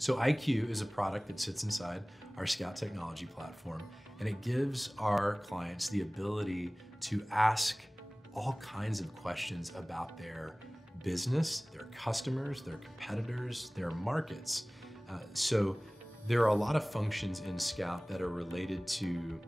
So IQ is a product that sits inside our Scout technology platform, and it gives our clients the ability to ask all kinds of questions about their business, their customers, their competitors, their markets. Uh, so there are a lot of functions in Scout that are related to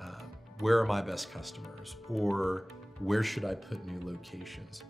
uh, where are my best customers or where should I put new locations.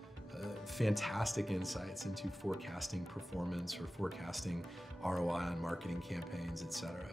Fantastic insights into forecasting performance or forecasting ROI on marketing campaigns, et cetera.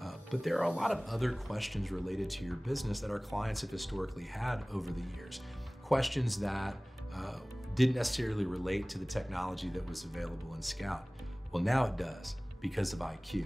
Uh, but there are a lot of other questions related to your business that our clients have historically had over the years. Questions that uh, didn't necessarily relate to the technology that was available in Scout. Well, now it does because of IQ.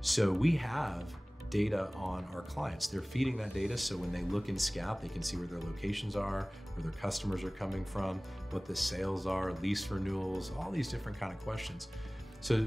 So we have data on our clients. They're feeding that data so when they look in Scout, they can see where their locations are, where their customers are coming from, what the sales are, lease renewals, all these different kind of questions. So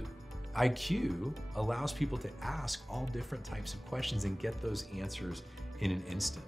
IQ allows people to ask all different types of questions and get those answers in an instant.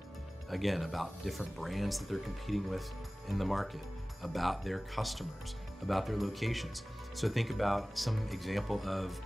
Again, about different brands that they're competing with in the market, about their customers, about their locations. So think about some example of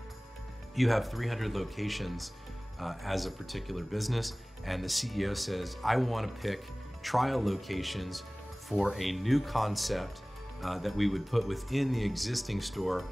you have 300 locations uh, as a particular business, and the CEO says, I want to pick trial locations for a new concept uh, that we would put within the existing store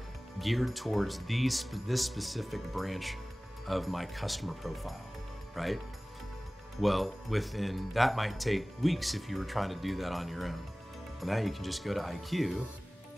geared towards these this specific branch of my customer profile, right? Well, within that might take weeks if you were trying to do that on your own. Well, now you can just go to IQ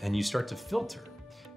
and you start to filter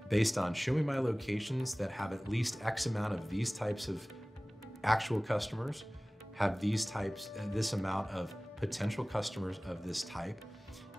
based on show me my locations that have at least X amount of these types of actual customers, have these types, uh, this amount of potential customers of this type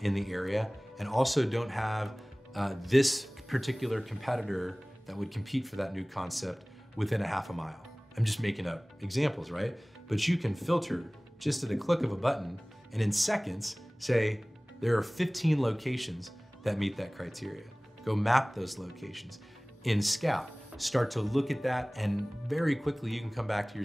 in the area, and also don't have uh, this particular competitor that would compete for that new concept within a half a mile. I'm just making up examples, right? But you can filter just at a click of a button and in seconds say, there are 15 locations that meet that criteria. Go map those locations. In Scout, start to look at that and very quickly you can come back to your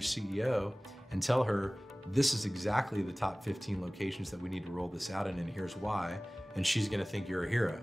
CEO and tell her, this is exactly the top 15 locations that we need to roll this out in and here's why. And she's gonna think you're a hero.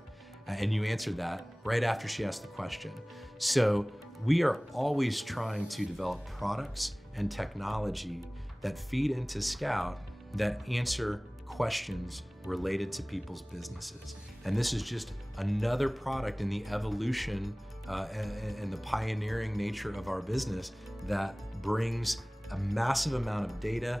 And you answered that right after she asked the question. So we are always trying to develop products and technology that feed into Scout that answer questions related to people's businesses. And this is just another product in the evolution uh, and, and the pioneering nature of our business that brings a massive amount of data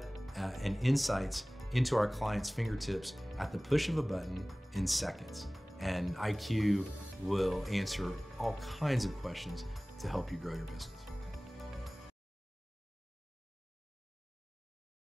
uh, and insights into our clients' fingertips at the push of a button in seconds. And IQ will answer all kinds of questions to help you grow your business.